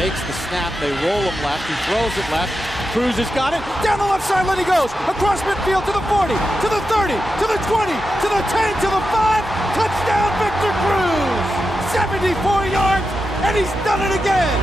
takes the snap. They roll him left. He throws it left. Cruz has got it. Down the left sideline he goes. Across midfield to the 40, to the 30, to the 20, to the 10, to the 5. Touchdown, Victor Cruz. 74 yards, and he's done it again.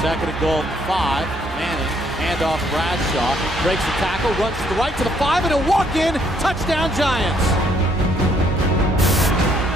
Second and goal, five. Manning, handoff Bradshaw. Breaks the tackle, runs to the right to the five, and a walk in. Touchdown, Giants.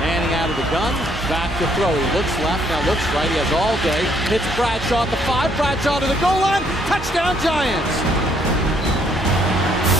Manning out of the gun, back to throw. He looks left, now looks right. He has all day. Hits Bradshaw at the five. Bradshaw to the goal line. Touchdown, Giants.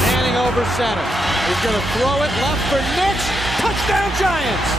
Manning over center. He's going to throw it left for Nicks. Touchdown, Giants.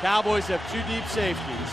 Cowboys have two deep safeties.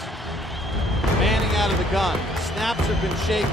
Manning out of the gun. Snaps have been shaken.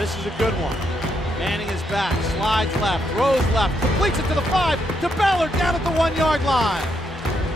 This is a good one. Manning is back, slides left, throws left, completes it to the five, to Ballard down at the one yard line.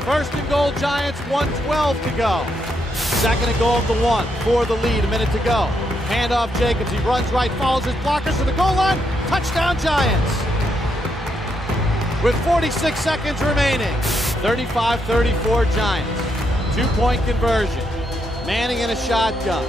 First and goal, Giants, 112 to go. Second and goal of the one, for the lead, a minute to go. Handoff Jacobs, he runs right, follows his blockers to the goal line, touchdown Giants. With 46 seconds remaining, 35-34 Giants. Two-point conversion. Manning in a shotgun.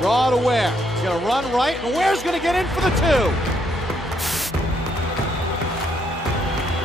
Draw to Ware. He's to run right, and Ware's going to get in for the two.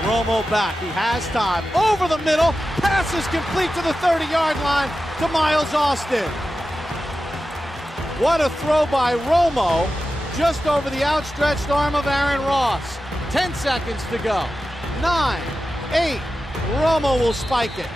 Romo back. He has time. Over the middle. Pass is complete to the 30-yard line to Miles Austin. What a throw by Romo just over the outstretched arm of Aaron Ross. 10 seconds to go. Nine, eight. Romo will spike it.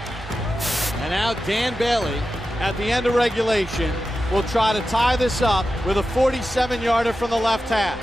And now Dan Bailey, at the end of regulation, will try to tie this up with a 47-yarder from the left hash.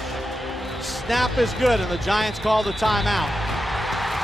Snap is good, and the Giants call the timeout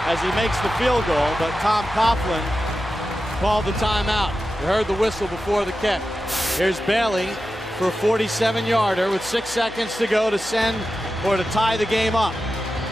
as he makes the field goal, but Tom Coughlin called the timeout. You heard the whistle before the kick. Here's Bailey for a 47-yarder with six seconds to go to send or to tie the game up.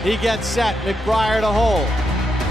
He gets set. McBriar to hold.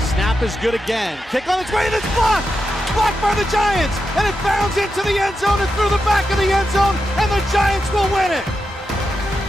Snap is good again. Kick on its way, and it's blocked! Blocked by the Giants, and it bounds into the end zone and through the back of the end zone, and the Giants will win it.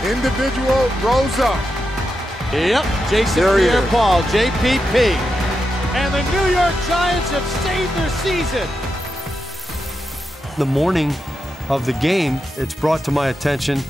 Individual rose up. Yep, Jason Pierre-Paul, JPP. And the New York Giants have saved their season. The morning of the game, it's brought to my attention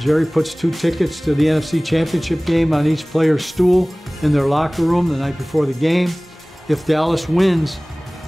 Jerry puts two tickets to the NFC Championship game on each player's stool in their locker room the night before the game. If Dallas wins,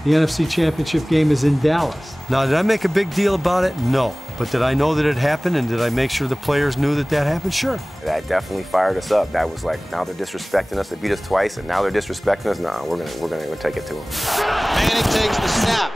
the NFC Championship game is in Dallas. Now, did I make a big deal about it? No. But did I know that it happened and did I make sure the players knew that that happened? Sure. That definitely fired us up. That was like, now they're disrespecting us. They beat us twice, and now they're disrespecting us. No, we're gonna we're gonna take it to them. Manning takes the snap.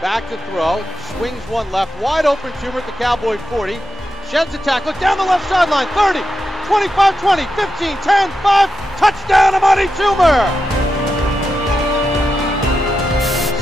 Back to throw. Swings one left. Wide open Toomer at the Cowboy 40. Sheds a tackle down the left sideline. 30, 25, 20, 15, 10, 5. Touchdown, Amani Toomer.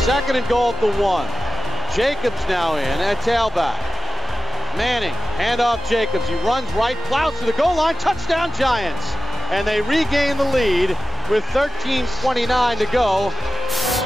Second and goal at the one. Jacobs now in at tailback. Manning, handoff Jacobs. He runs right, plows to the goal line. Touchdown, Giants. And they regain the lead with 13.29 to go.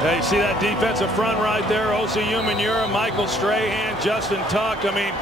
Hey, you see that defensive front right there? Osi Umenyiora, Michael Strahan, Justin Tuck. I mean,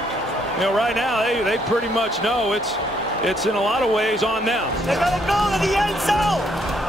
you know, right now they, they pretty much know it's it's in a lot of ways on them. They got to go to the end zone.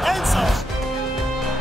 End zone.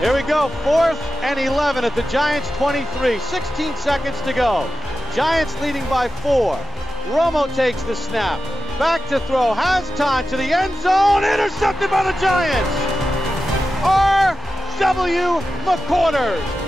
Here we go, fourth and 11 at the Giants 23. 16 seconds to go. Giants leading by four. Romo takes the snap. Back to throw, has time to the end zone, intercepted by the Giants. R.W. McQuarters.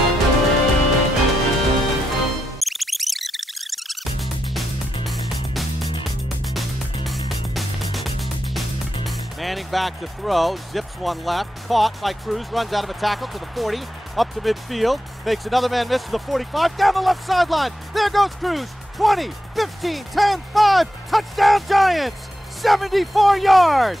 Back to throw, zips one left, caught by Cruz, runs out of a tackle to the 40, up to midfield, makes another man miss to the 45, down the left sideline. There goes Cruz, 20, 15, 10, 5, touchdown Giants, 74 yards.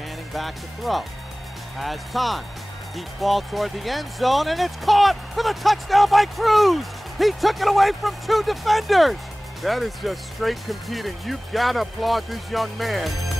Manning back to throw, has time, deep ball toward the end zone, and it's caught for the touchdown by Cruz. He took it away from two defenders. That is just straight competing. You've got to applaud this young man.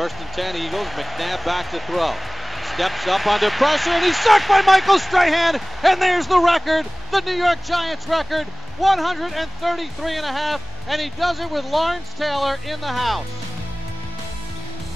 First and 10 Eagles. McNabb back to throw. Steps up under pressure and he's sacked by Michael Strahan. And there's the record, the New York Giants record, 133 and a half. And he does it with Lawrence Taylor in the house.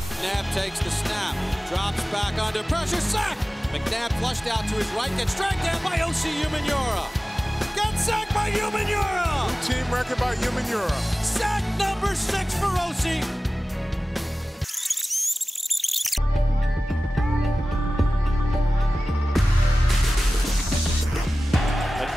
McNabb takes the snap, drops back under pressure, sack. McNabb flushed out to his right, gets dragged down by Osi Umenyiora. Gets sacked by Umenyiora. New team record by Umenyiora. Sack number six for Osi.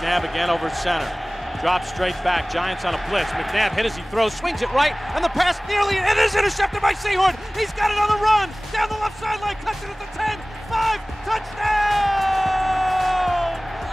McNabb again over center. Drops straight back. Giants on a blitz. McNabb hit as he throws, swings it right, and the pass nearly it is intercepted by Sehorn. He's got it on the run down the left sideline, cuts it at the 10, 5, touchdown!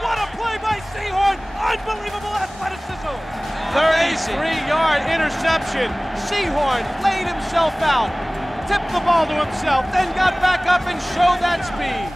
What a play by Sehorn! Unbelievable athleticism. 33-yard interception. Sehorn laid himself out, tipped the ball to himself, then got back up and showed that speed.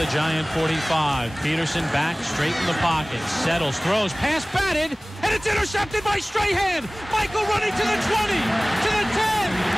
The Giant 45, Peterson back straight in the pocket, settles, throws, pass batted, and it's intercepted by Strahan. Michael running to the 20, to the 10,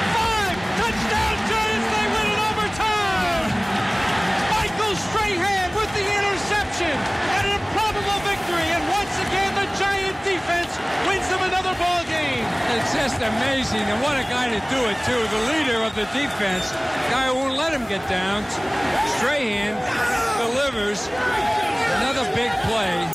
just amazing, and what a guy to do it too. The leader of the defense, guy won't let him get down. Strahan delivers another big play.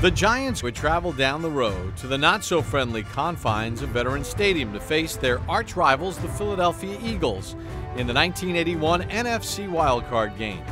The Giants would travel down the road to the not so friendly confines of Veterans Stadium to face their arch rivals, the Philadelphia Eagles, in the 1981 NFC wildcard game.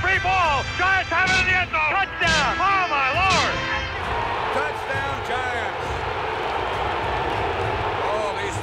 Free ball. Giants have it in the end zone. Touchdown. Oh, my Lord. Touchdown, Giants. Oh, these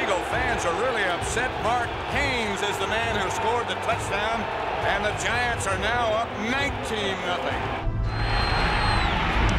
Eagle fans are really upset. Mark Haynes is the man who scored the touchdown, and the Giants are now up 19 nothing.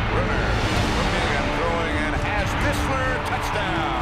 Brunner looking throwing and has Mistler touchdown.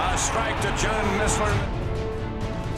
A strike to John Mistler.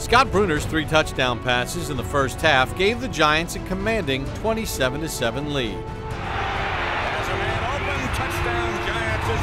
Scott Brunner's three touchdown passes in the first half gave the Giants a commanding 27 7 lead. As a man open, touchdown Giants is.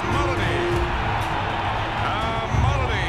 Uh,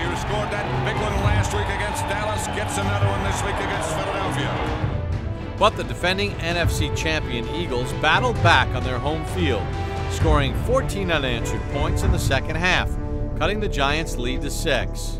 who scored that big one last week against Dallas, gets another one this week against Philadelphia. But the defending NFC champion Eagles battled back on their home field, scoring 14 unanswered points in the second half, cutting the Giants' lead to six.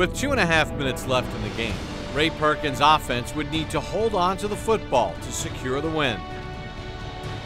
With two and a half minutes left in the game, Ray Perkins' offense would need to hold on to the football to secure the win.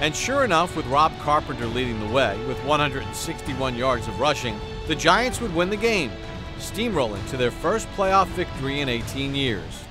And sure enough, with Rob Carpenter leading the way with 161 yards of rushing, the Giants would win the game, steamrolling to their first playoff victory in 18 years.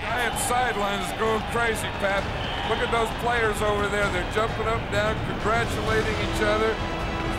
Giant sideline is going crazy, Pat. Look at those players over there. They're jumping up and down, congratulating each other.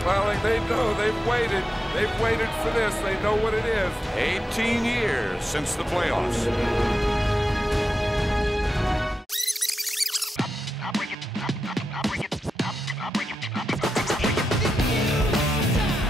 Smiling. They know they've waited. They've waited for this. They know what it is. 18 years since the playoffs.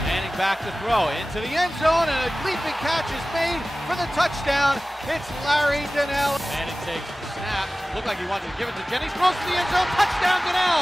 Manning back to throw into the end zone, and a leaping catch is made for the touchdown. It's Larry Donnell. Manning takes the snap. Looked like he wanted to give it to Jennings. Throws to the end zone. Touchdown, Donnell.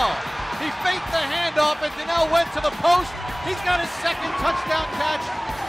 Handoff, and Donnell went to the post. He's got his second touchdown catch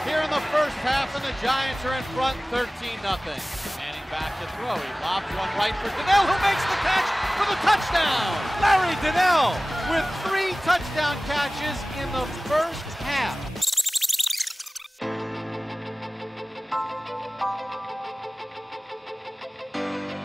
here in the first half, and the Giants are in front 13 0 Manning back to throw. He lobs one right for Donnell, who makes the catch for the touchdown. Larry Donnell with three touchdown catches in the first half.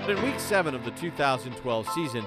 In week seven of the 2012 season,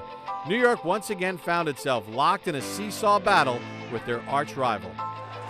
New York once again found itself locked in a seesaw battle with their arch rival.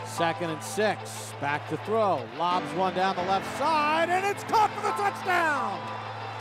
Second and six, back to throw, lobs one down the left side, and it's caught for the touchdown!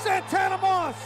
Santana Moss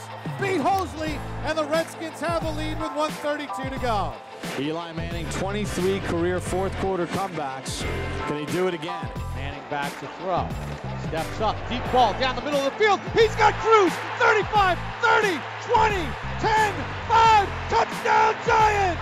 beat Hosley, and the Redskins have the lead with 132 to go. Eli Manning, 23 career fourth quarter comebacks. Can he do it again? Manning back to throw. Steps up, deep ball down the middle of the field. He's got Cruz. 35, 30, 20, 10, 5. Touchdown Giants.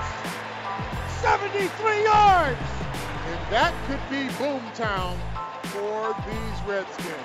73 yards. And that could be boomtown for these Redskins.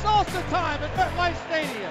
Salsa time at MetLife Stadium.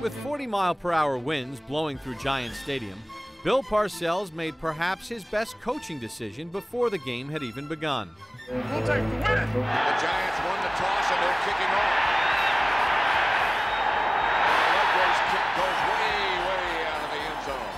With 40 mile per hour winds blowing through Giants Stadium, Bill Parcells made perhaps his best coaching decision before the game had even begun. We'll take the win. The Giants won the toss and they're kicking off. Allegre's kick goes way, way out of the end zone.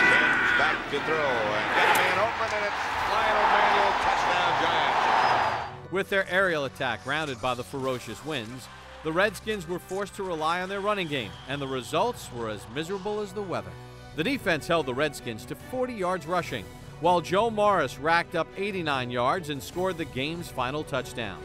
Simms back to throw and got a man open and it's Lionel Manuel touchdown Giants. With their aerial attack rounded by the ferocious winds, the Redskins were forced to rely on their running game, and the results were as miserable as the weather. The defense held the Redskins to 40 yards rushing, while Joe Morris racked up 89 yards and scored the game's final touchdown.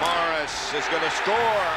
Morris is going to score.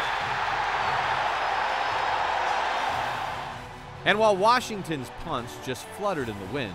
And while Washington's punts just fluttered in the wind,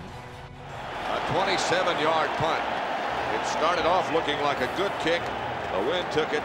a 27-yard punt. It started off looking like a good kick. The wind took it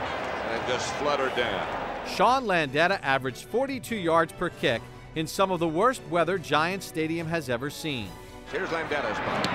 and just fluttered down. Sean Landeta averaged 42 yards per kick in some of the worst weather Giants Stadium has ever seen. Here's Landeta's punt.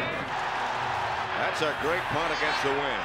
That's a great punt against the wind.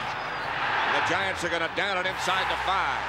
And the Giants are going to down it inside the five.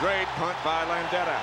Great punt by Landeta.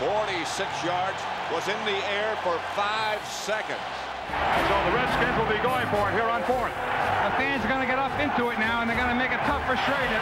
46 yards, was in the air for five seconds. So the Redskins will be going for it here on fourth. The fans are going to get up into it now, and they're going to make it tough for Schroeder.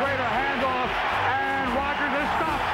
Schroeder handoff, and Rogers is stopped.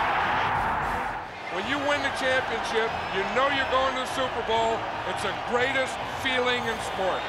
When you win the championship, you know you're going to the Super Bowl. It's the greatest feeling in sports.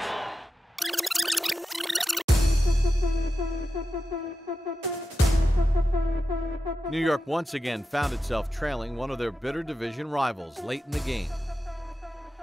New York once again found itself trailing one of their bitter division rivals late in the game.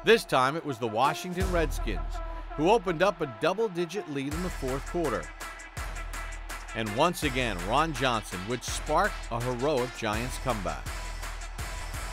This time it was the Washington Redskins, who opened up a double digit lead in the fourth quarter. And once again, Ron Johnson would spark a heroic Giants comeback.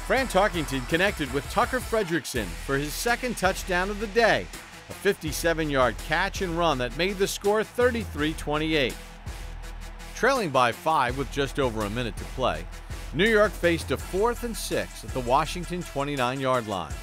Fran Tarkenton connected with Tucker Frederickson for his second touchdown of the day, a 57 yard catch and run that made the score 33 28. Trailing by five with just over a minute to play, New York faced a fourth and six at the Washington 29 yard line.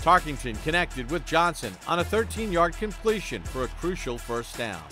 Tarkenton connected with Johnson on a 13 yard completion for a crucial first down.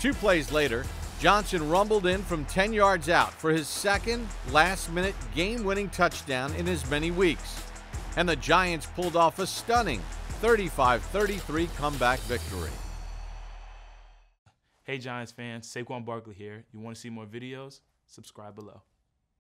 Two plays later, Johnson rumbled in from 10 yards out for his second last minute game winning touchdown in as many weeks. And the Giants pulled off a stunning 35 33 comeback victory. Hey Giants fans, Saquon Barkley here. You want to see more videos? Subscribe below.